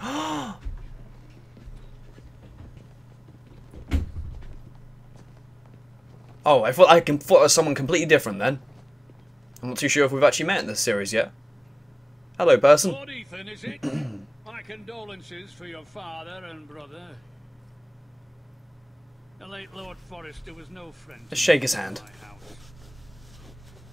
vote. Oh, I thought I can thought of someone completely different then. I'm not too sure if we've actually met in this series yet. Hello, person. Lord Ethan, is it? My condolences for your father and brother. The late Lord Forrester was no friend. to shake his hand.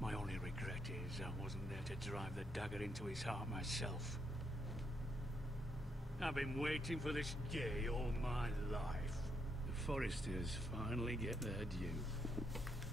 My, my only regret is I wasn't there to drive the dagger into his heart myself. I've been waiting for this day all my life. The Forresters finally get their due.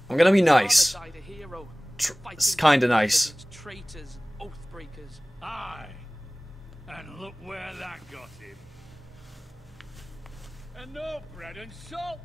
I'm gonna be nice. Father died a hero, Tr- fighting it's kinda nice. Traitors, oath breakers. Aye. And look where that got him. And no bread and salt.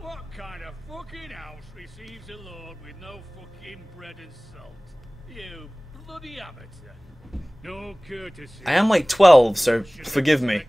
What kind of fucking house receives a lord with no fucking bread and salt? You bloody amateur. No courtesy. I am like 12, so forgive me. As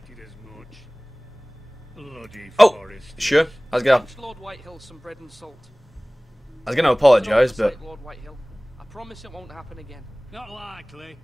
much. Bloody Oh, Forresters. sure. I was gonna, Lord Whitehill some bread and salt. I was gonna apologise, but Lord Whitehill. I promise it won't happen again. Not likely.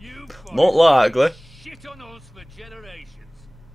You Not likely. Shit on us for generations.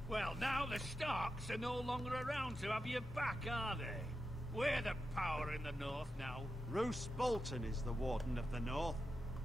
Well, now the Starks are no longer around to have your back, are they? We're the power in the north now. Roose Bolton is the Warden of the North.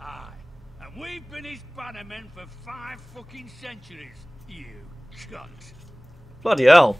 Aye. And we've been his bannermen for five fucking centuries. You cunt. bloody hell.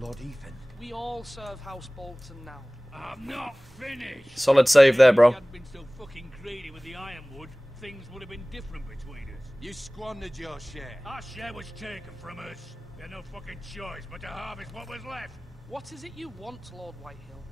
Lord Ethan. We all serve House Bolton now. I'm not finished. Solid save there, If bro. we hadn't been so fucking greedy with the ironwood, things would have been different between us. You squandered your share. Our share was taken from us. We had no fucking choice but to harvest what was left. What is it you want, Lord Whitehill?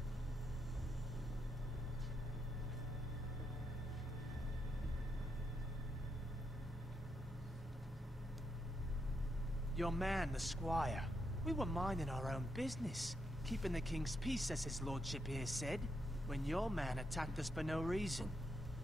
Your man, the squire. We were minding our own business, keeping the king's peace, as his lordship here said, when your man attacked us for no reason.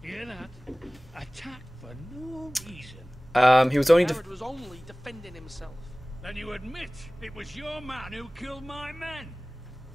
Hear that? Attacked for no reason. Um, he was only. Def- was only defending himself. Then you admit it was your man who killed my men.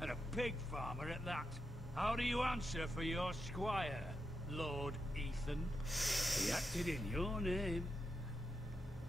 And a pig farmer at that. How do you answer for your squire, Lord Ethan? He acted in your name.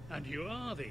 And you are the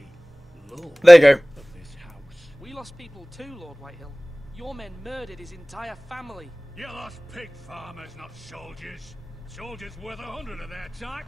Lord there you go. of this house. We lost people too, Lord Whitehill. Your men murdered his entire family. You lost pig farmers, not soldiers. Soldiers worth a hundred of their type.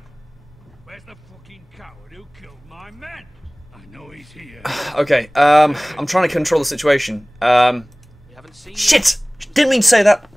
Where's the fucking coward who killed my men? I know he's here. Okay, um, I'm trying to control the situation. Um, We haven't seen shit! Didn't mean to say that.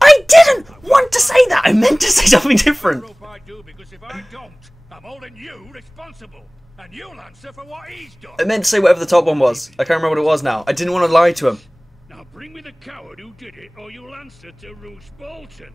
I didn't want to say that. I meant to say something different. I do, because if I don't, I'm holding you responsible. And you'll answer for what he's done. I meant to say whatever the top one was. I can't remember what it was now. I didn't want to lie to him. Now bring me the coward who did it, or you'll answer to Roose Bolton.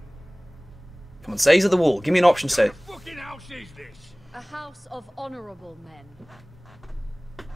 Come on, say he's at the wall. Give me an option, say. What fucking house is this? A house of honourable men.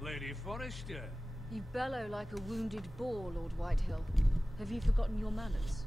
Lady Forrester. You bellow like a wounded boar, Lord Whitehill. Have you forgotten your manners?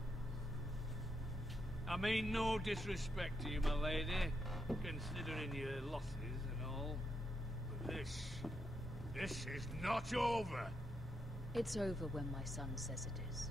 I mean no disrespect to you, my lady, considering your losses and all. But this, this is not over. It's over when my son says it is.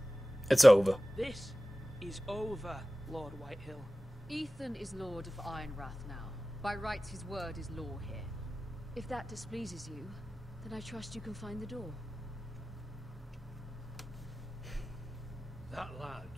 It's over. This is over, Lord Whitehill. Ethan is Lord of Ironrath now. By rights, his word is law here. If that displeases you, then I trust you can find the door. That lad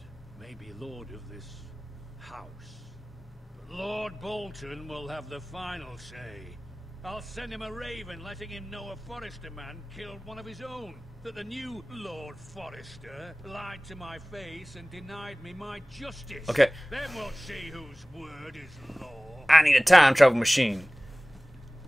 may be lord of this house, but Lord Bolton will have the final say. I'll send him a raven letting him know a Forrester man killed one of his own. That the new Lord Forrester lied to my face and denied me my justice. Okay. Then we'll see whose word is law. I need a time travel machine.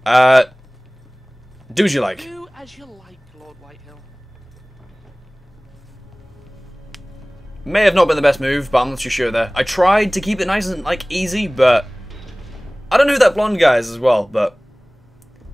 Uh, do as you like. Do as you like, Lord Whitehill. May have not been the best move, but I'm not too sure there. I tried to keep it nice and like easy, but I don't know who that blonde guy is as well. But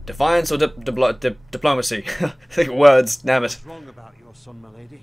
defiance or di- diplo- di- diplomacy? I think words. Damn it. Wrong about your son, my lady?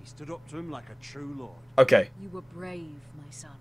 He stood up to him like a true lord. Okay. You were brave, my son.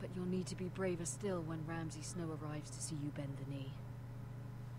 But you'll need to be braver still when Ramsay Snow arrives to see you bend the knee.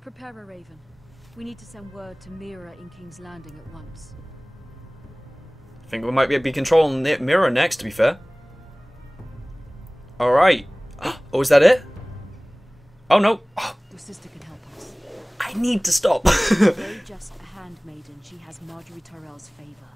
Prepare a raven. We need to send word to Mira in King's Landing at once. I think we might be, be controlling Mira next, to be fair. Alright. Oh, is that it? Oh, no. Oh, Your sister can help us. I need to stop. Though just a handmaiden, she has Margaery Tyrell's favour.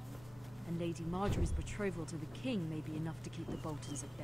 And Lady Margaery's betrothal to the king may be enough to keep the Boltons at bay.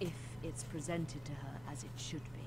If it's presented to her as it should be.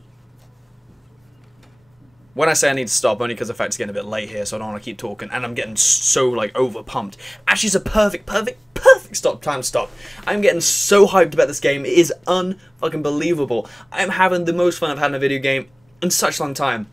when I say I need to stop, only because the fact it's getting a bit late here, so I don't want to keep talking, and I'm getting so, like, over pumped. Actually, it's a perfect, perfect, perfect stop time to stop. I'm getting so hyped about this game. It is unfucking believable. I'm having the most fun I've had in a video game in such a long time.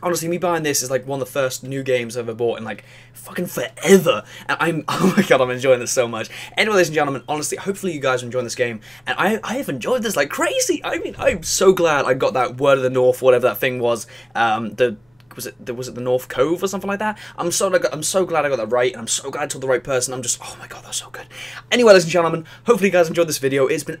Honestly, me buying this is like one of the first new games I've ever bought in like fucking forever. And I'm, oh my god, I'm enjoying this so much. Anyway, ladies and gentlemen, honestly, hopefully you guys are enjoying this game. And I, I have enjoyed this like crazy. I mean, I'm so glad I got that Word of the North, whatever that thing was. Um, the was it was it the North Cove or something like that? I'm so I'm so glad I got that right, and I'm so glad I told the right person. I'm just oh my god, that's so good. Anyway, ladies and gentlemen, hopefully you guys enjoyed this video. It's been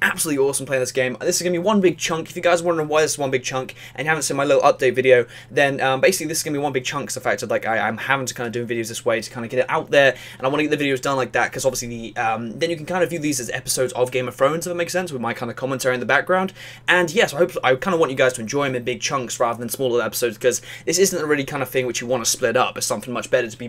absolutely awesome playing this game. This is gonna be one big chunk. If you guys are wondering why this is one big chunk and you haven't seen my little update video, then um, basically this is gonna be one big chunk. The fact that like I, I'm having to kind of do videos this way to kind of get it out there, and I want to get the videos done like that because obviously the um, then you can kind of view these as episodes of Game of Thrones if it makes sense with my kind of commentary in the background. And yes, I hope I kind of want you guys to enjoy them in big chunks rather than smaller episodes because this isn't a really kind of thing which you want to split up. It's something much better to be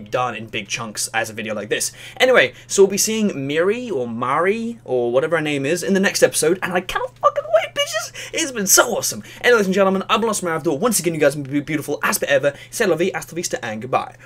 done in big chunks as a video like this. Anyway, so we'll be seeing Miri or Mari or whatever her name is in the next episode, and I cannot fucking wait, bitches! It's been so awesome. Anyway, ladies and gentlemen, I'm Lonesome Ravidor. Once again, you guys have been beautiful as per ever. Say lovey, hasta la vista, and goodbye.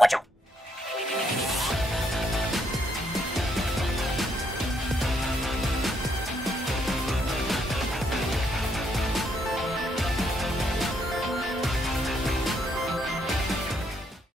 Watch out!